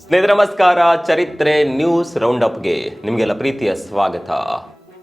ಸ್ನೇಹಿತರೆ, ನಮಸ್ಕಾರ. ಚರಿತ್ರೆ ನ್ಯೂಸ್ ರೌಂಡ್ ಅಪ್ಗೆ ನಿಮಗೆಲ್ಲ ಪ್ರೀತಿಯ ಸ್ವಾಗತ.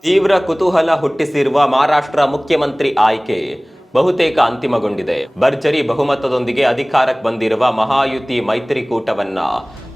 ತೀವ್ರ ಕುತೂಹಲ ಹುಟ್ಟಿಸಿರುವ ಮಹಾರಾಷ್ಟ್ರ ಮುಖ್ಯಮಂತ್ರಿ ಆಯ್ಕೆ ಬಹುತೇಕ ಅಂತಿಮಗೊಂಡಿದೆ. ಭರ್ಜರಿ ಬಹುಮತದೊಂದಿಗೆ ಅಧಿಕಾರಕ್ಕೆ ಬಂದಿರುವ ಮಹಾಯುತಿ ಮೈತ್ರಿಕೂಟವನ್ನ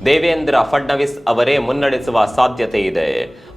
ದೇವೇಂದ್ರ ಫಡ್ನವಿಸ್ ಅವರೇ ಮುನ್ನಡೆಸುವ ಸಾಧ್ಯತೆ ಇದೆ.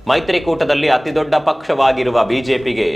ಮೈತ್ರಿಕೂಟದಲ್ಲಿ ಅತಿದೊಡ್ಡ ಪಕ್ಷವಾಗಿರುವ ಬಿಜೆಪಿಗೆ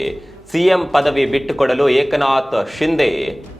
ಸಿಎಂ ಪದವಿ ಬಿಟ್ಟುಕೊಡಲು ಏಕನಾಥ್ ಶಿಂದೆ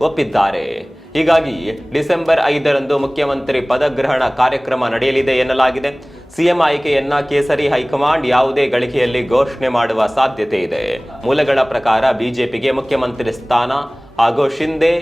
ಒಪ್ಪಿದ್ದಾರೆ. ಹೀಗಾಗಿ ಡಿಸೆಂಬರ್ ಐದರಂದು ಮುಖ್ಯಮಂತ್ರಿ ಪದಗ್ರಹಣ ಕಾರ್ಯಕ್ರಮ ನಡೆಯಲಿದೆ ಎನ್ನಲಾಗಿದೆ. ಸಿಎಂ ಆಯ್ಕೆಯನ್ನ ಕೇಸರಿ ಹೈಕಮಾಂಡ್ ಯಾವುದೇ ಗಳಿಕೆಯಲ್ಲಿ ಘೋಷಣೆ ಮಾಡುವ ಸಾಧ್ಯತೆ ಇದೆ. ಮೂಲಗಳ ಪ್ರಕಾರ ಬಿಜೆಪಿಗೆ ಮುಖ್ಯಮಂತ್ರಿ ಸ್ಥಾನ ಹಾಗೂ ಶಿಂದೆ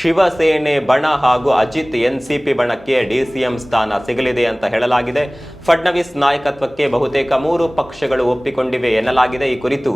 ಶಿವಸೇನೆ ಬಣ ಹಾಗೂ ಅಜಿತ್ ಎನ್ಸಿಪಿ ಬಣಕ್ಕೆ ಡಿಸಿಎಂ ಸ್ಥಾನ ಸಿಗಲಿದೆ ಅಂತ ಹೇಳಲಾಗಿದೆ. ಫಡ್ನವೀಸ್ ನಾಯಕತ್ವಕ್ಕೆ ಬಹುತೇಕ ಮೂರು ಪಕ್ಷಗಳು ಒಪ್ಪಿಕೊಂಡಿವೆ ಎನ್ನಲಾಗಿದೆ. ಈ ಕುರಿತು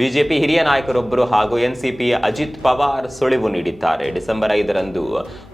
ಬಿಜೆಪಿ ಹಿರಿಯ ನಾಯಕರೊಬ್ಬರು ಹಾಗೂ ಎನ್ಸಿಪಿಯ ಅಜಿತ್ ಪವಾರ್ ಸುಳಿವು ನೀಡಿದ್ದಾರೆ. ಡಿಸೆಂಬರ್ ಐದರಂದು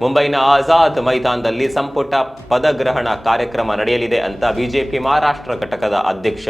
ಮುಂಬೈನ ಆಜಾದ್ ಮೈದಾನದಲ್ಲಿ ಸಂಪುಟ ಪದಗ್ರಹಣ ಕಾರ್ಯಕ್ರಮ ನಡೆಯಲಿದೆ ಅಂತ ಬಿಜೆಪಿ ಮಹಾರಾಷ್ಟ್ರ ಘಟಕದ ಅಧ್ಯಕ್ಷ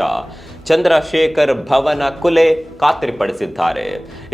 ಚಂದ್ರಶೇಖರ್ ಭವನ ಕುಲೆ ಖಾತ್ರಿಪಡಿಸಿದ್ದಾರೆ.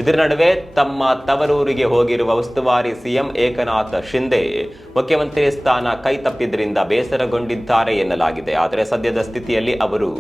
ಇದರ ನಡುವೆ ತಮ್ಮ ತವರೂರಿಗೆ ಹೋಗಿರುವ ಉಸ್ತುವಾರಿ ಸಿಎಂ ಏಕನಾಥ್ ಶಿಂದೆ ಮುಖ್ಯಮಂತ್ರಿ ಸ್ಥಾನ ಕೈತಪ್ಪಿದ್ರಿಂದ ಬೇಸರಗೊಂಡಿದ್ದಾರೆ ಎನ್ನಲಾಗಿದೆ. ಆದರೆ ಸದ್ಯದ ಸ್ಥಿತಿಯಲ್ಲಿ ಅವರು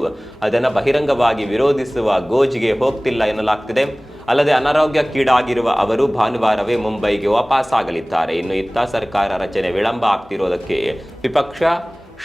ಅದನ್ನು ಬಹಿರಂಗವಾಗಿ ವಿರೋಧಿಸುವ ಗೋಜಿಗೆ ಹೋಗ್ತಿಲ್ಲ ಎನ್ನಲಾಗ್ತಿದೆ. ಅಲ್ಲದೆ ಅನಾರೋಗ್ಯಕ್ಕೀಡಾಗಿರುವ ಅವರು ಭಾನುವಾರವೇ ಮುಂಬೈಗೆ ವಾಪಸ್ಸಾಗಲಿದ್ದಾರೆ. ಇನ್ನು ಇತ್ತ ಸರ್ಕಾರ ರಚನೆ ವಿಳಂಬ ಆಗ್ತಿರೋದಕ್ಕೆ ವಿಪಕ್ಷ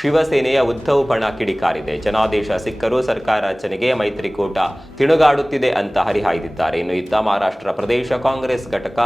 ಶಿವಸೇನೆಯ ಉದ್ಧವ್ ಬಣ ಕಿಡಿಕಾರಿದೆ. ಜನಾದೇಶ ಸಿಕ್ಕರೂ ಸರ್ಕಾರ ರಚನೆಗೆ ಮೈತ್ರಿಕೂಟ ತಿಣುಗಾಡುತ್ತಿದೆ ಅಂತ ಹರಿಹಾಯ್ದಿದ್ದಾರೆ. ಇನ್ನು ಇತ್ತ ಮಹಾರಾಷ್ಟ್ರ ಪ್ರದೇಶ ಕಾಂಗ್ರೆಸ್ ಘಟಕ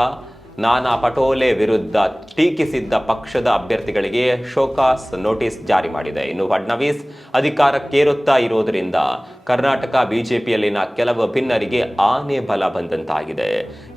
ನಾನಾ ಪಟೋಲೆ ವಿರುದ್ಧ ಟೀಕಿಸಿದ್ದ ಪಕ್ಷದ ಅಭ್ಯರ್ಥಿಗಳಿಗೆ ಶೋಕಾಸ್ ನೋಟಿಸ್ ಜಾರಿ ಮಾಡಿದೆ. ಇನ್ನು ಫಡ್ನವೀಸ್ ಅಧಿಕಾರಕ್ಕೇರುತ್ತಾ ಇರೋದರಿಂದ ಕರ್ನಾಟಕ ಬಿಜೆಪಿಯಲ್ಲಿನ ಕೆಲವು ಭಿನ್ನರಿಗೆ ಆನೆ ಬಲ ಬಂದಂತಾಗಿದೆ.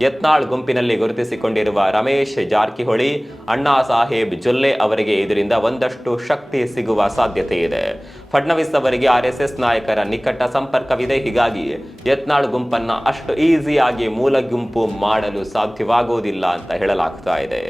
ಯತ್ನಾಳ್ ಗುಂಪಿನಲ್ಲಿ ಗುರುತಿಸಿಕೊಂಡಿರುವ ರಮೇಶ್ ಜಾರಕಿಹೊಳಿ, ಅಣ್ಣಾ ಸಾಹೇಬ್ ಜೊಲ್ಲೆ ಅವರಿಗೆ ಇದರಿಂದ ಒಂದಷ್ಟು ಶಕ್ತಿ ಸಿಗುವ ಸಾಧ್ಯತೆ ಇದೆ. ಫಡ್ನವೀಸ್ ಅವರಿಗೆ ಆರ್ ಎಸ್ ಎಸ್ ನಾಯಕರ ನಿಕಟ ಸಂಪರ್ಕವಿದೆ. ಹೀಗಾಗಿ ಯತ್ನಾಳ್ ಗುಂಪನ್ನ ಅಷ್ಟು ಈಸಿಯಾಗಿ ಮೂಲ ಗುಂಪು ಮಾಡಲು ಸಾಧ್ಯವಾಗುವುದಿಲ್ಲ ಅಂತ ಹೇಳಲಾಗ್ತಾ ಇದೆ.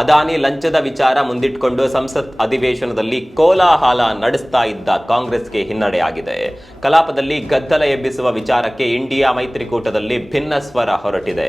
ಅದಾನಿ ಲಂಚದ ವಿಚಾರ ಮುಂದಿಟ್ಕೊಂಡು ಸಂಸತ್ ಅಧಿವೇಶನದಲ್ಲಿ ಕೋಲಾಹಲ ನಡೆಸ್ತಾ ಇದ್ದ ಕಾಂಗ್ರೆಸ್ಗೆ ಹಿನ್ನಡೆಯಾಗಿದೆ. ಕಲಾಪದಲ್ಲಿ ಗದ್ದಲ ಎಬ್ಬಿಸುವ ವಿಚಾರಕ್ಕೆ ಇಂಡಿಯಾ ಮೈತ್ರಿಕೂಟದಲ್ಲಿ ಭಿನ್ನ ಸ್ವರ ಹೊರಟಿದೆ.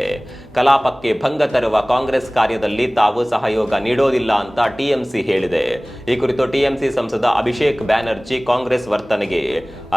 ಕಲಾಪಕ್ಕೆ ಭಂಗ ತರುವ ಕಾಂಗ್ರೆಸ್ ಕಾರ್ಯದಲ್ಲಿ ತಾವು ಸಹಯೋಗ ನೀಡೋದಿಲ್ಲ ಅಂತ ಟಿಎಂಸಿ ಹೇಳಿದೆ. ಈ ಕುರಿತು ಟಿಎಂಸಿ ಸಂಸದ ಅಭಿಷೇಕ್ ಬ್ಯಾನರ್ಜಿ ಕಾಂಗ್ರೆಸ್ ವರ್ತನೆಗೆ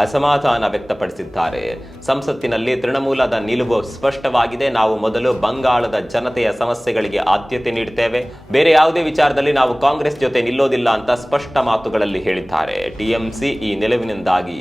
ಅಸಮಾಧಾನ ವ್ಯಕ್ತಪಡಿಸಿದ್ದಾರೆ. ಸಂಸತ್ತಿನಲ್ಲಿ ತೃಣಮೂಲದ ನಿಲುವು ಸ್ಪಷ್ಟವಾಗಿದೆ. ನಾವು ಮೊದಲು ಬಂಗಾಳದ ಜನತೆಯ ಸಮಸ್ಯೆಗಳಿಗೆ ಆದ್ಯತೆ ನೀಡುತ್ತೇವೆ ಬೇರೆ ಯಾವುದೇ ವಿಚಾರದಲ್ಲಿ ನಾವು ಕಾಂಗ್ರೆಸ್ ಜೊತೆ ನಿಲ್ಲೋದಿಲ್ಲ ಅಂತ ಸ್ಪಷ್ಟ ಮಾತುಗಳಲ್ಲಿ ಹೇಳಿದ್ದಾರೆ. ಟಿಎಂಸಿ ಈ ನಿಲುವಿನಿಂದಾಗಿ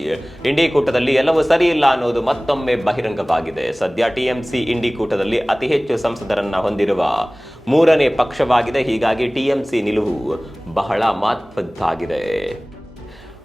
ಇಂಡಿ ಕೂಟದಲ್ಲಿ ಎಲ್ಲವೂ ಸರಿಯಿಲ್ಲ ಅನ್ನೋದು ಮತ್ತೊಮ್ಮೆ ಬಹಿರಂಗವಾಗಿದೆ. ಸದ್ಯ ಟಿಎಂಸಿ ಇಂಡಿ ಕೂಟದಲ್ಲಿ ಅತಿ ಹೆಚ್ಚು ಸಂಸದರನ್ನ ಹೊಂದಿರುವ ಮೂರನೇ ಪಕ್ಷವಾಗಿದೆ. ಹೀಗಾಗಿ ಟಿಎಂಸಿ ನಿಲುವು ಬಹಳ ಮಹತ್ವದ್ದಾಗಿದೆ.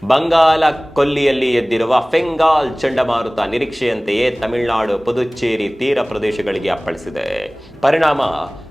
ಬಂಗಾಳ ಕೊಲ್ಲಿಯಲ್ಲಿ ಎದ್ದಿರುವ ಫೆಂಗಾಲ್ ಚಂಡಮಾರುತ ನಿರೀಕ್ಷೆಯಂತೆಯೇ ತಮಿಳುನಾಡು, ಪುದುಚೇರಿ ತೀರ ಪ್ರದೇಶಗಳಿಗೆ ಅಪ್ಪಳಿಸಿದೆ. ಪರಿಣಾಮ,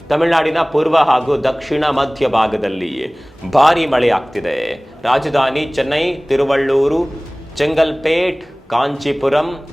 ತಮಿಳುನಾಡಿನ ಪೂರ್ವ ಹಾಗೂ ದಕ್ಷಿಣ ಮಧ್ಯ ಭಾಗದಲ್ಲಿ ಭಾರೀ ಮಳೆಯಾಗ್ತಿದೆ ರಾಜಧಾನಿ ಚೆನ್ನೈ, ತಿರುವಳ್ಳೂರು, ಚೆಂಗಲ್ಪೇಟ್, ಕಾಂಚೀಪುರಂ,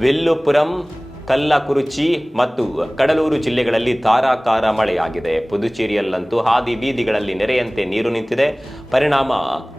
ವಿಲ್ಲುಪುರಂ ಕಲ್ಲಕುರುಚಿ ಮತ್ತು ಕಡಲೂರು ಜಿಲ್ಲೆಗಳಲ್ಲಿ ತಾರಾಕಾರ ಮಳೆಯಾಗಿದೆ. ಪುದುಚೇರಿಯಲ್ಲಂತೂ ಹಾದಿ ಬೀದಿಗಳಲ್ಲಿ ನೆರೆಯಂತೆ ನೀರು ನಿಂತಿದೆ. ಪರಿಣಾಮ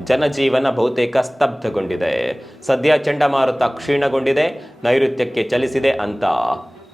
ಜನಜೀವನ ಬಹುತೇಕ ಸ್ತಬ್ಧಗೊಂಡಿದೆ. ಸದ್ಯ ಚಂಡಮಾರುತ ಕ್ಷೀಣಗೊಂಡಿದೆ. ನೈಋತ್ಯಕ್ಕೆ ಚಲಿಸಿದೆ ಅಂತ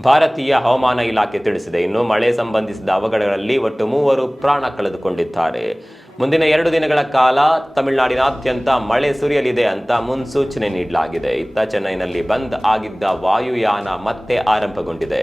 ಭಾರತೀಯ ಹವಾಮಾನ ಇಲಾಖೆ ತಿಳಿಸಿದೆ. ಇನ್ನು ಮಳೆ ಸಂಬಂಧಿಸಿದ ಅವಘಡಗಳಲ್ಲಿ ಒಟ್ಟು ಮೂವರು ಪ್ರಾಣ ಕಳೆದುಕೊಂಡಿದ್ದಾರೆ. ಮುಂದಿನ ಎರಡು ದಿನಗಳ ಕಾಲ ತಮಿಳುನಾಡಿನಾದ್ಯಂತ ಮಳೆ ಸುರಿಯಲಿದೆ ಅಂತ ಮುನ್ಸೂಚನೆ ನೀಡಲಾಗಿದೆ. ಇತ್ತ ಚೆನ್ನೈನಲ್ಲಿ ಬಂದ್ ಆಗಿದ್ದ ವಾಯುಯಾನ ಮತ್ತೆ ಆರಂಭಗೊಂಡಿದೆ.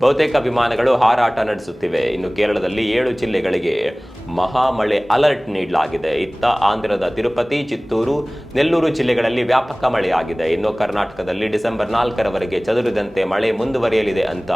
ಬಹುತೇಕ ವಿಮಾನಗಳು ಹಾರಾಟ ನಡೆಸುತ್ತಿವೆ. ಇನ್ನು ಕೇರಳದಲ್ಲಿ ಏಳು ಜಿಲ್ಲೆಗಳಿಗೆ ಮಹಾಮಳೆ ಅಲರ್ಟ್ ನೀಡಲಾಗಿದೆ. ಇತ್ತ ಆಂಧ್ರದ ತಿರುಪತಿ, ಚಿತ್ತೂರು, ನೆಲ್ಲೂರು ಜಿಲ್ಲೆಗಳಲ್ಲಿ ವ್ಯಾಪಕ ಮಳೆಯಾಗಿದೆ. ಇನ್ನು ಕರ್ನಾಟಕದಲ್ಲಿ ಡಿಸೆಂಬರ್ ನಾಲ್ಕರವರೆಗೆ ಚದುರಿದಂತೆ ಮಳೆ ಮುಂದುವರಿಯಲಿದೆ ಅಂತ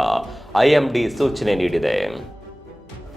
ಐಎಂಡಿ ಸೂಚನೆ ನೀಡಿದೆ.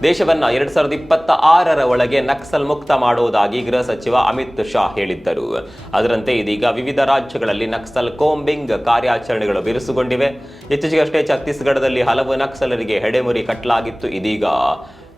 ದೇಶವನ್ನ ಎರಡ್ ಸಾವಿರದ ಇಪ್ಪತ್ತ ಆರರ ಒಳಗೆ ನಕ್ಸಲ್ ಮುಕ್ತ ಮಾಡುವುದಾಗಿ ಗೃಹ ಸಚಿವ ಅಮಿತ್ ಶಾ ಹೇಳಿದ್ದರು. ಅದರಂತೆ ಇದೀಗ ವಿವಿಧ ರಾಜ್ಯಗಳಲ್ಲಿ ನಕ್ಸಲ್ ಕೋಂಬಿಂಗ್ ಕಾರ್ಯಾಚರಣೆಗಳು ಬಿರುಸುಗೊಂಡಿವೆ. ಇತ್ತೀಚೆಗಷ್ಟೇ ಛತ್ತೀಸ್ಗಢದಲ್ಲಿ ಹಲವು ನಕ್ಸಲರಿಗೆ ಹೆಡೆಮುರಿ ಕಟ್ಟಲಾಗಿತ್ತು ಇದೀಗ.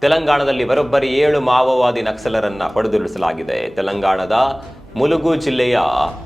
ತೆಲಂಗಾಣದಲ್ಲಿ ಬರೋಬ್ಬರಿ ಏಳು ಮಾವೋವಾದಿ ನಕ್ಸಲರನ್ನ ಹೊಡೆದುರುಳಿಸಲಾಗಿದೆ. ತೆಲಂಗಾಣದ ಮುಲುಗು ಜಿಲ್ಲೆಯ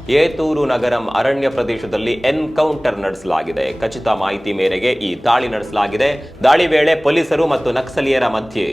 ಏತೂರು ನಗರಂ ಅರಣ್ಯ ಪ್ರದೇಶದಲ್ಲಿ ಎನ್ಕೌಂಟರ್ ನಡೆಸಲಾಗಿದೆ. ಖಚಿತ ಮಾಹಿತಿ ಮೇರೆಗೆ ಈ ದಾಳಿ ನಡೆಸಲಾಗಿದೆ. ದಾಳಿ ವೇಳೆ ಪೊಲೀಸರು ಮತ್ತು ನಕ್ಸಲೀಯರ ಮಧ್ಯೆ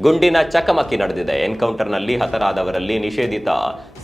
ಗುಂಡಿನ ಚಕಮಕಿ ನಡೆದಿದೆ. ಎನ್ಕೌಂಟರ್ನಲ್ಲಿ ಹತರಾದವರಲ್ಲಿ ನಿಷೇಧಿತ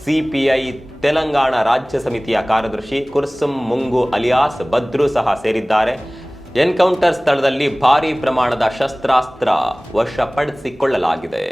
ಸಿಪಿಐ, ತೆಲಂಗಾಣ ರಾಜ್ಯ ಸಮಿತಿಯ ಕಾರ್ಯದರ್ಶಿ ಕುರ್ಸುಮ್ ಮುಂಗು ಅಲಿಯಾಸ್ ಬದ್ರು ಸಹ ಸೇರಿದ್ದಾರೆ. ಎನ್ಕೌಂಟರ್ ಸ್ಥಳದಲ್ಲಿ ಭಾರೀ ಪ್ರಮಾಣದ ಶಸ್ತ್ರಾಸ್ತ್ರ ವಶಪಡಿಸಿಕೊಳ್ಳಲಾಗಿದೆ.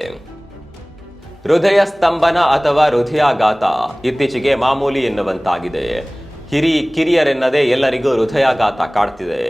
ಹೃದಯ ಸ್ತಂಭನ ಅಥವಾ ಹೃದಯಾಘಾತ ಇತ್ತೀಚೆಗೆ ಮಾಮೂಲಿ ಎನ್ನುವಂತಾಗಿದೆ. ಹಿರಿ ಕಿರಿಯರೆನ್ನದೇ ಎಲ್ಲರಿಗೂ ಹೃದಯಾಘಾತ ಕಾಡ್ತಿದೆ.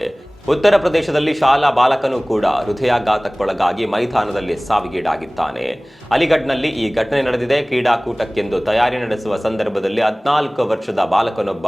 ಉತ್ತರ ಪ್ರದೇಶದಲ್ಲಿ ಶಾಲಾ ಬಾಲಕನು ಕೂಡ ಹೃದಯಾಘಾತಕ್ಕೊಳಗಾಗಿ ಮೈದಾನದಲ್ಲಿ ಸಾವಿಗೀಡಾಗಿದ್ದಾನೆ. ಅಲಿಗಢ್ನಲ್ಲಿ ಈ ಘಟನೆ ನಡೆದಿದೆ. ಕ್ರೀಡಾಕೂಟಕ್ಕೆಂದು ತಯಾರಿ ನಡೆಸುವ ಸಂದರ್ಭದಲ್ಲಿ ಹದಿನಾಲ್ಕು ವರ್ಷದ ಬಾಲಕನೊಬ್ಬ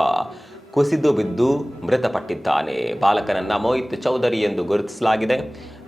ಕುಸಿದು ಬಿದ್ದು ಮೃತಪಟ್ಟಿದ್ದಾನೆ. ಬಾಲಕನನ್ನ ಮೋಹಿತ್ ಚೌಧರಿ ಎಂದು ಗುರುತಿಸಲಾಗಿದೆ.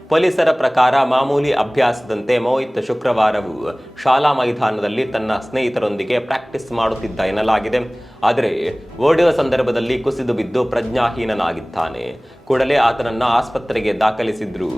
ಪೊಲೀಸರ ಪ್ರಕಾರ ಮಾಮೂಲಿ ಅಭ್ಯಾಸದಂತೆ ಮೋಹಿತ್ ಶುಕ್ರವಾರವು ಶಾಲಾ ಮೈದಾನದಲ್ಲಿ ತನ್ನ ಸ್ನೇಹಿತರೊಂದಿಗೆ ಪ್ರಾಕ್ಟೀಸ್ ಮಾಡುತ್ತಿದ್ದ ಎನ್ನಲಾಗಿದೆ. ಆದರೆ ಓಡುವ ಸಂದರ್ಭದಲ್ಲಿ ಕುಸಿದು ಬಿದ್ದು ಪ್ರಜ್ಞಾಹೀನನಾಗಿದ್ದಾನೆ. ಕೂಡಲೇ ಆತನನ್ನ ಆಸ್ಪತ್ರೆಗೆ ದಾಖಲಿಸಿದ್ರು.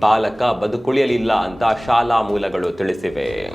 ಬಾಲಕ ಬದುಕುಳಿಯಲಿಲ್ಲ ಅಂತ ಶಾಲಾ ಮೂಲಗಳು ತಿಳಿಸಿವೆ.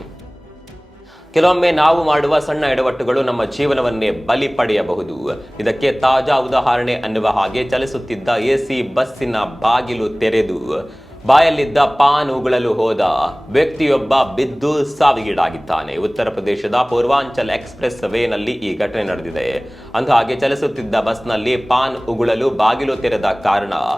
ಕೆಲವೊಮ್ಮೆ ನಾವು ಮಾಡುವ ಸಣ್ಣ ಎಡವಟ್ಟುಗಳು ನಮ್ಮ ಜೀವನವನ್ನೇ ಬಲಿ ಪಡೆಯಬಹುದು. ಇದಕ್ಕೆ ತಾಜಾ ಉದಾಹರಣೆ ಅನ್ನುವ ಹಾಗೆ ಚಲಿಸುತ್ತಿದ್ದ ಎಸಿ ಬಸ್ಸಿನ ಬಾಗಿಲು ತೆರೆದು ಬಾಯಲ್ಲಿದ್ದ ಪಾನ್ ಉಗುಳಲು ಹೋದ ವ್ಯಕ್ತಿಯೊಬ್ಬ ಬಿದ್ದು ಸಾವಿಗೀಡಾಗಿದ್ದಾನೆ. ಉತ್ತರ ಪ್ರದೇಶದ ಪೂರ್ವಾಂಚಲ್ ಎಕ್ಸ್ಪ್ರೆಸ್ ವೇನಲ್ಲಿ ಈ ಘಟನೆ ನಡೆದಿದೆ. ಅಂದಹಾಗೆ ಚಲಿಸುತ್ತಿದ್ದ ಬಸ್ನಲ್ಲಿ ಪಾನ್ ಉಗುಳಲು ಬಾಗಿಲು ತೆರೆದ ಕಾರಣ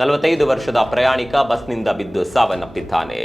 ನಲವತ್ತೈದು ವರ್ಷದ ಪ್ರಯಾಣಿಕ ಬಸ್ನಿಂದ ಬಿದ್ದು ಸಾವನ್ನಪ್ಪಿದ್ದಾನೆ.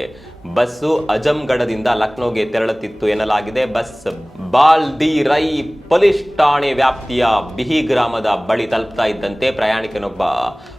ಬಸ್ಸು ಅಜಂಗಢದಿಂದ ಲಕ್ನೋಗೆ ತೆರಳುತ್ತಿತ್ತು ಎನ್ನಲಾಗಿದೆ. ಬಸ್ ಬಾಲ್ದಿ ರೈ ಪೊಲೀಸ್ ಠಾಣೆ ವ್ಯಾಪ್ತಿಯ ಬಿಹಿ ಗ್ರಾಮದ ಬಳಿ ತಲುಪ್ತಾ ಇದ್ದಂತೆ ಪ್ರಯಾಣಿಕನೊಬ್ಬ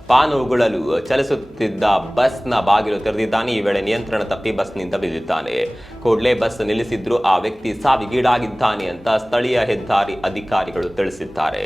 ಪಾನು ಉಗುಳಲು ಚಲಿಸುತ್ತಿದ್ದ ಬಸ್ನ ಬಾಗಿಲು ತೆರೆದಿದ್ದಾನೆ. ಈ ವೇಳೆ ನಿಯಂತ್ರಣ ತಪ್ಪಿ ಬಸ್ನಿಂದ ಬಿದ್ದಿದ್ದಾನೆ. ಕೂಡಲೇ ಬಸ್ ನಿಲ್ಲಿಸಿದ್ರು ಆ ವ್ಯಕ್ತಿ ಸಾವಿಗೀಡಾಗಿದ್ದಾನೆ ಅಂತ ಸ್ಥಳೀಯ ಹೆದ್ದಾರಿ ಅಧಿಕಾರಿಗಳು ತಿಳಿಸಿದ್ದಾರೆ.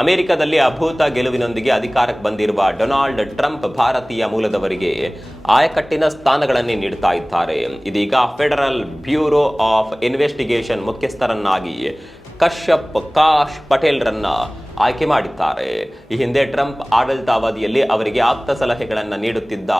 ಅಮೆರಿಕದಲ್ಲಿ ಅಭೂತ ಗೆಲುವಿನೊಂದಿಗೆ ಅಧಿಕಾರಕ್ಕೆ ಬಂದಿರುವ ಡೊನಾಲ್ಡ್ ಟ್ರಂಪ್ ಭಾರತೀಯ ಮೂಲದವರಿಗೆ ಆಯಕಟ್ಟಿನ ಸ್ಥಾನಗಳನ್ನೇ ನೀಡುತ್ತಾ ಇದ್ದಾರೆ. ಇದೀಗ ಫೆಡರಲ್ ಬ್ಯೂರೋ ಆಫ್ ಇನ್ವೆಸ್ಟಿಗೇಷನ್ ಮುಖ್ಯಸ್ಥರನ್ನಾಗಿ ಕಶ್ಯಪ್ ಕಾಶ್ ಪಟೇಲ್ರನ್ನ ಆಯ್ಕೆ ಮಾಡಿದ್ದಾರೆ. ಈ ಹಿಂದೆ ಟ್ರಂಪ್ ಆಡಳಿತಾವಧಿಯಲ್ಲಿ ಅವರಿಗೆ ಆಪ್ತ ಸಲಹೆಗಳನ್ನು ನೀಡುತ್ತಿದ್ದ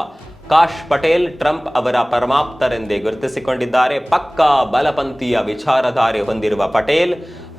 ಕಾಶ್ ಪಟೇಲ್ ಟ್ರಂಪ್ ಅವರ ಪರಮಾಪ್ತರೆಂದೇ ಗುರುತಿಸಿಕೊಂಡಿದ್ದಾರೆ. ಪಕ್ಕಾ ಬಲಪಂಥೀಯ ವಿಚಾರಧಾರೆ ಹೊಂದಿರುವ ಪಟೇಲ್,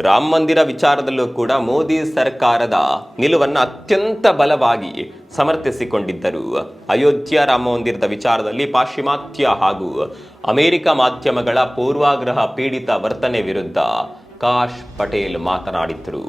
ರಾಮ ಮಂದಿರ ವಿಚಾರದಲ್ಲೂ ಕೂಡ ಮೋದಿ ಸರ್ಕಾರದ ನಿಲುವನ್ನು ಅತ್ಯಂತ ಬಲವಾಗಿ ಸಮರ್ಥಿಸಿಕೊಂಡಿದ್ದರು. ಅಯೋಧ್ಯ ರಾಮ ಮಂದಿರದ ವಿಚಾರದಲ್ಲಿ ಪಾಶ್ಚಿಮಾತ್ಯ ಹಾಗೂ ಅಮೆರಿಕ ಮಾಧ್ಯಮಗಳ ಪೂರ್ವಾಗ್ರಹ ಪೀಡಿತ ವರ್ತನೆ ವಿರುದ್ಧ ಕಾಶ್ ಪಟೇಲ್ ಮಾತನಾಡಿದ್ರು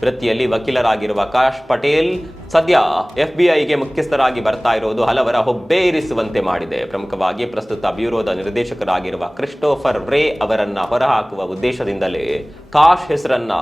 ವೃತ್ತಿಯಲ್ಲಿ ವಕೀಲರಾಗಿರುವ ಕಾಶ್ ಪಟೇಲ್ ಸದ್ಯ ಎಫ್ಬಿಐಗೆ ಮುಖ್ಯಸ್ಥರಾಗಿ ಬರ್ತಾ ಇರೋದು ಹಲವರ ಹೊಬ್ಬೇರಿಸುವಂತೆ ಮಾಡಿದೆ. ಪ್ರಮುಖವಾಗಿ ಪ್ರಸ್ತುತ ಬ್ಯೂರೋದ ನಿರ್ದೇಶಕರಾಗಿರುವ ಕ್ರಿಸ್ಟೋಫರ್ ರೇ ಅವರನ್ನ ಹೊರಹಾಕುವ ಉದ್ದೇಶದಿಂದಲೇ ಕಾಶ್ ಹೆಸರನ್ನ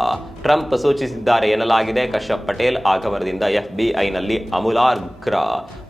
ಟ್ರಂಪ್ ಸೂಚಿಸಿದ್ದಾರೆ ಎನ್ನಲಾಗಿದೆ. ಕಶ್ಯಪ್ ಪಟೇಲ್ ಆಗಮನದಿಂದ ಎಫ್ಬಿಐನಲ್ಲಿ ಅಮೂಲಾಗ್ರ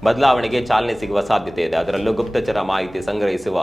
ಬದಲಾವಣೆಗೆ ಚಾಲನೆ ಸಿಗುವ ಸಾಧ್ಯತೆ ಇದೆ. ಅದರಲ್ಲೂ ಗುಪ್ತಚರ ಮಾಹಿತಿ ಸಂಗ್ರಹಿಸುವ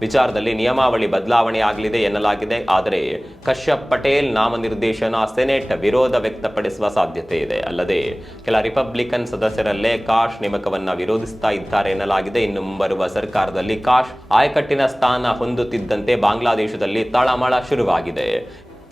ವಿಚಾರದಲ್ಲಿ ನಿಯಮಾವಳಿ ಬದಲಾವಣೆ ಆಗಲಿದೆ ಎನ್ನಲಾಗಿದೆ. ಆದರೆ ಕಶ್ಯಪ್ ಪಟೇಲ್ ನಾಮನಿರ್ದೇಶನ ಸೆನೆಟ್ ವಿರೋಧ ವ್ಯಕ್ತಪಡಿಸುವ ಸಾಧ್ಯತೆ ಇದೆ. ಅಲ್ಲದೆ ಕೆಲ ರಿಪಬ್ಲಿಕನ್ ಸದಸ್ಯರಲ್ಲೇ ಕಾಶ್ ನೇಮಕವನ್ನು ವಿರೋಧಿಸ್ತಾ ಇದ್ದಾರೆ ಎನ್ನಲಾಗಿದೆ. ಇನ್ನು ಮುಂಬರುವ ಸರ್ಕಾರದಲ್ಲಿ ಕಾಶ್ ಆಯಕಟ್ಟಿನ ಸ್ಥಾನ ಹೊಂದುತ್ತಿದ್ದಂತೆ ಬಾಂಗ್ಲಾದೇಶದಲ್ಲಿ ತಳಮಳ ಶುರುವಾಗಿದೆ.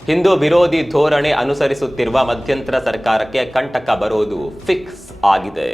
ಹಿಂದೂ ವಿರೋಧಿ ಧೋರಣೆ ಅನುಸರಿಸುತ್ತಿರುವ ಮಧ್ಯಂತರ ಸರ್ಕಾರಕ್ಕೆ ಕಂಟಕ ಬರೋದು ಫಿಕ್ಸ್ ಆಗಿದೆ.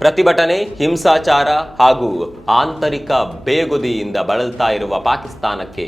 ಪ್ರತಿಭಟನೆ ಹಿಂಸಾಚಾರ ಹಾಗೂ ಆಂತರಿಕ ಬೇಗುದಿಯಿಂದ ಬಳಲ್ತಾ ಇರುವ ಪಾಕಿಸ್ತಾನಕ್ಕೆ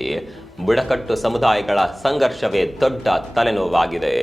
ಬುಡಕಟ್ಟು ಸಮುದಾಯಗಳ ಸಂಘರ್ಷವೇ ದೊಡ್ಡ ತಲೆನೋವಾಗಿದೆ.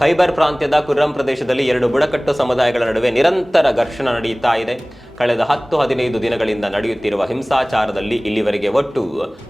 ಖೈಬರ್ ಪ್ರಾಂತ್ಯದ ಕುರ್ರಂ ಪ್ರದೇಶದಲ್ಲಿ ಎರಡು ಬುಡಕಟ್ಟು ಸಮುದಾಯಗಳ ನಡುವೆ ನಿರಂತರ ಘರ್ಷಣೆ ನಡೆಯುತ್ತಾ ಇದೆ. ಕಳೆದ ಹತ್ತು ಹದಿನೈದು ದಿನಗಳಿಂದ ನಡೆಯುತ್ತಿರುವ ಹಿಂಸಾಚಾರದಲ್ಲಿ ಇಲ್ಲಿವರೆಗೆ ಒಟ್ಟು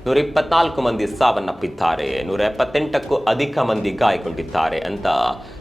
ನೂರ ಇಪ್ಪತ್ನಾಲ್ಕು ಮಂದಿ ಸಾವನ್ನಪ್ಪಿದ್ದಾರೆ. ನೂರ ಎಪ್ಪತ್ತೆಂಟಕ್ಕೂ ಅಧಿಕ ಮಂದಿ ಗಾಯಗೊಂಡಿದ್ದಾರೆ ಅಂತ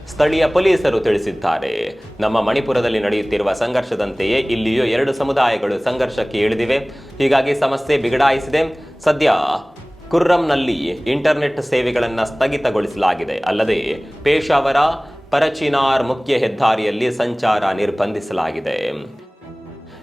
ಸ್ಥಳೀಯ ಪೊಲೀಸರು ತಿಳಿಸಿದ್ದಾರೆ. ನಮ್ಮ ಮಣಿಪುರದಲ್ಲಿ ನಡೆಯುತ್ತಿರುವ ಸಂಘರ್ಷದಂತೆಯೇ ಇಲ್ಲಿಯೂ ಎರಡು ಸಮುದಾಯಗಳು ಸಂಘರ್ಷಕ್ಕೆ ಇಳಿದಿವೆ. ಹೀಗಾಗಿ ಸಮಸ್ಯೆ ಬಿಗಡಾಯಿಸಿದೆ. ಸದ್ಯ ಕುರ್ರಂನಲ್ಲಿ ಇಂಟರ್ನೆಟ್ ಸೇವೆಗಳನ್ನು ಸ್ಥಗಿತಗೊಳಿಸಲಾಗಿದೆ. ಅಲ್ಲದೆ ಪೇಶಾವರ ಪರಚಿನಾರ್ ಮುಖ್ಯ ಹೆದ್ದಾರಿಯಲ್ಲಿ ಸಂಚಾರ ನಿರ್ಬಂಧಿಸಲಾಗಿದೆ.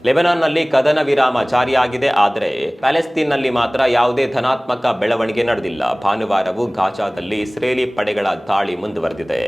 ಲೆಬನಾನ್ನಲ್ಲಿ ಕದನ ವಿರಾಮ ಜಾರಿಯಾಗಿದೆ. ಆದರೆ ಪ್ಯಾಲೆಸ್ತೀನ್ನಲ್ಲಿ ಮಾತ್ರ ಯಾವುದೇ ಧನಾತ್ಮಕ ಬೆಳವಣಿಗೆ ನಡೆದಿಲ್ಲ. ಭಾನುವಾರವೂ ಗಾಜಾದಲ್ಲಿ ಇಸ್ರೇಲಿ ಪಡೆಗಳ ದಾಳಿ ಮುಂದುವರೆದಿದೆ.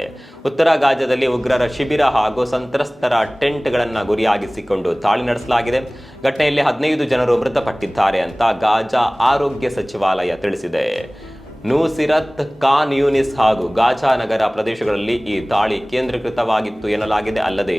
ಉತ್ತರ ಗಾಜಾದಲ್ಲಿ ಉಗ್ರರ ಶಿಬಿರ ಹಾಗೂ ಸಂತ್ರಸ್ತರ ಟೆಂಟ್ಗಳನ್ನು ಗುರಿಯಾಗಿಸಿಕೊಂಡು ದಾಳಿ ನಡೆಸಲಾಗಿದೆ. ಘಟನೆಯಲ್ಲಿ ಹದಿನೈದು ಜನರು ಮೃತಪಟ್ಟಿದ್ದಾರೆ ಅಂತ ಗಾಜಾ ಆರೋಗ್ಯ ಸಚಿವಾಲಯ ತಿಳಿಸಿದೆ. ನೂಸಿರತ್ ಖಾನ್ ಯೂನಿಸ್ ಹಾಗೂ ಗಾಜಾ ನಗರ ಪ್ರದೇಶಗಳಲ್ಲಿ ಈ ದಾಳಿ ಕೇಂದ್ರೀಕೃತವಾಗಿತ್ತು ಎನ್ನಲಾಗಿದೆ. ಅಲ್ಲದೆ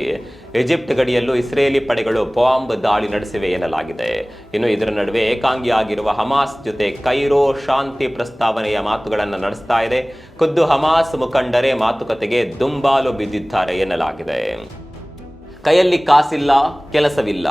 ಈಜಿಪ್ಟ್ ಗಡಿಯಲ್ಲೂ ಇಸ್ರೇಲಿ ಪಡೆಗಳು ಬಾಂಬ್ ದಾಳಿ ನಡೆಸಿವೆ ಎನ್ನಲಾಗಿದೆ. ಇನ್ನು ಇದರ ನಡುವೆ ಏಕಾಂಗಿಯಾಗಿರುವ ಹಮಾಸ್ ಜೊತೆ ಕೈರೋ ಶಾಂತಿ ಪ್ರಸ್ತಾವನೆಯ ಮಾತುಗಳನ್ನು ನಡೆಸ್ತಾ ಇದೆ. ಖುದ್ದು ಹಮಾಸ್ ಮುಖಂಡರೇ ಮಾತುಕತೆಗೆ ದುಂಬಾಲು ಬಿದ್ದಿದ್ದಾರೆ ಎನ್ನಲಾಗಿದೆ. ಕೈಯಲ್ಲಿ ಕಾಸಿಲ್ಲ, ಕೆಲಸವಿಲ್ಲ.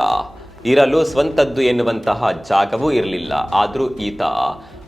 ಇರಲು ಸ್ವಂತದ್ದು ಎನ್ನುವಂತಹ ಜಾಗವೂ ಇರಲಿಲ್ಲ. ಆದರೂ ಈತ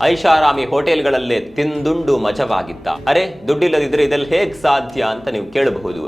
ಐಷಾರಾಮಿ ಹೋಟೆಲ್ಗಳಲ್ಲೇ ತಿಂದುಂಡು ಮಜವಾಗಿದ್ದ. ಅರೆ, ದುಡ್ಡಿಲ್ಲದಿದ್ರೆ ಇದೆಲ್ಲ ಹೇಗೆ ಸಾಧ್ಯ ಅಂತ ನೀವು ಕೇಳಬಹುದು.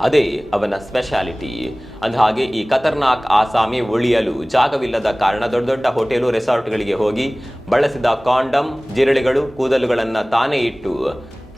ಅದೇ ಅವನ ಸ್ಪೆಷಾಲಿಟಿ ಅಂದಹಾಗೆ ಈ ಖತರ್ನಾಕ್ ಆಸಾಮಿ ಉಳಿಯಲು ಜಾಗವಿಲ್ಲದ ಕಾರಣ ದೊಡ್ಡ ದೊಡ್ಡ ಹೋಟೆಲು, ರೆಸಾರ್ಟ್ಗಳಿಗೆ ಹೋಗಿ ಬಳಸಿದ ಕಾಂಡಮ್, ಜಿರಳೆಗಳು, ಕೂದಲುಗಳನ್ನು ತಾನೇ ಇಟ್ಟು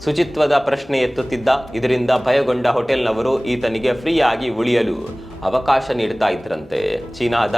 ಶುಚಿತ್ವದ ಪ್ರಶ್ನೆ ಎತ್ತುತ್ತಿದ್ದ. ಇದರಿಂದ ಭಯಗೊಂಡ ಹೋಟೆಲ್ನವರು ಈತನಿಗೆ ಫ್ರೀಯಾಗಿ ಉಳಿಯಲು ಅವಕಾಶ ನೀಡ್ತಾ ಇದ್ರಂತೆ. ಚೀನಾದ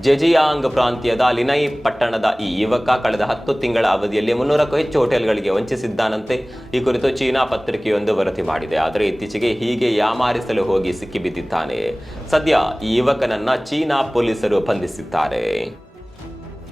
ಜೆಜಿಯಾಂಗ್ ಪ್ರಾಂತ್ಯದ ಲಿನೈ ಪಟ್ಟಣದ ಈ ಯುವಕ ಕಳೆದ ಹತ್ತು ತಿಂಗಳ ಅವಧಿಯಲ್ಲಿ ಮುನ್ನೂರಕ್ಕೂ ಹೆಚ್ಚು ಹೋಟೆಲ್ಗಳಿಗೆ ವಂಚಿಸಿದ್ದಾನಂತೆ. ಈ ಕುರಿತು ಚೀನಾ ಪತ್ರಿಕೆಯೊಂದು ವರದಿ ಮಾಡಿದೆ. ಆದರೆ ಇತ್ತೀಚೆಗೆ ಹೀಗೆ ಯಾಮಾರಿಸಲು ಹೋಗಿ ಸಿಕ್ಕಿಬಿದ್ದಿದ್ದಾನೆ. ಸದ್ಯ ಈ ಯುವಕನನ್ನ ಚೀನಾ ಪೊಲೀಸರು ಬಂಧಿಸಿದ್ದಾರೆ.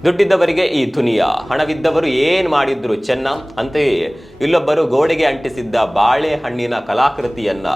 ದುಡ್ಡಿದ್ದವರಿಗೆ ಈ ದುನಿಯಾ ಹಣವಿದ್ದವರು ಏನ್ ಮಾಡಿದ್ರು ಚೆನ್ನ? ಅಂತೆಯೇ ಇಲ್ಲೊಬ್ಬರು ಗೋಡೆಗೆ ಅಂಟಿಸಿದ್ದ ಬಾಳೆಹಣ್ಣಿನ ಕಲಾಕೃತಿಯನ್ನ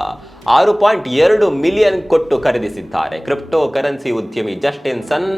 ಆರು ಪಾಯಿಂಟ್ ಎರಡು ಮಿಲಿಯನ್ ಕೊಟ್ಟು ಖರೀದಿಸಿದ್ದಾರೆ. ಕ್ರಿಪ್ಟೋ ಕರೆನ್ಸಿ ಉದ್ಯಮಿ ಜಸ್ಟಿನ್ ಸನ್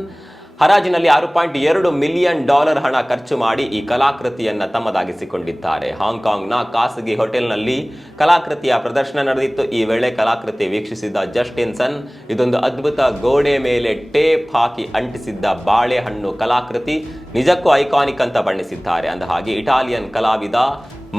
ಹರಾಜಿನಲ್ಲಿ ಆರು ಪಾಯಿಂಟ್ ಎರಡು ಮಿಲಿಯನ್ ಡಾಲರ್ ಹಣ ಖರ್ಚು ಮಾಡಿ ಈ ಕಲಾಕೃತಿಯನ್ನ ತಮ್ಮದಾಗಿಸಿಕೊಂಡಿದ್ದಾರೆ. ಹಾಂಗ್ಕಾಂಗ್ನ ಖಾಸಗಿ ಹೋಟೆಲ್ನಲ್ಲಿ ಕಲಾಕೃತಿಯ ಪ್ರದರ್ಶನ ನಡೆದಿತ್ತು. ಈ ವೇಳೆ ಕಲಾಕೃತಿ ವೀಕ್ಷಿಸಿದ್ದ ಜಸ್ಟಿನ್ಸನ್, ಇದೊಂದು ಅದ್ಭುತ ಗೋಡೆ ಮೇಲೆ ಟೇಪ್ ಹಾಕಿ ಅಂಟಿಸಿದ್ದ ಬಾಳೆಹಣ್ಣು ಕಲಾಕೃತಿ ನಿಜಕ್ಕೂ ಐಕಾನಿಕ್ ಅಂತ ಬಣ್ಣಿಸಿದ್ದಾರೆ. ಅಂದ ಹಾಗೆ ಇಟಾಲಿಯನ್ ಕಲಾವಿದ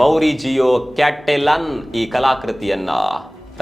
ಮೌರಿಜಿಯೋ ಕ್ಯಾಟೆಲನ್ ಈ ಕಲಾಕೃತಿಯನ್ನ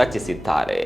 ರಚಿಸಿದ್ದಾರೆ.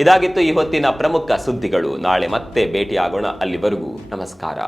ಇದಾಗಿತ್ತು ಈ ಹೊತ್ತಿನ ಪ್ರಮುಖ ಸುದ್ದಿಗಳು. ನಾಳೆ ಮತ್ತೆ ಭೇಟಿಯಾಗೋಣ ಅಲ್ಲಿವರೆಗೂ. ನಮಸ್ಕಾರ.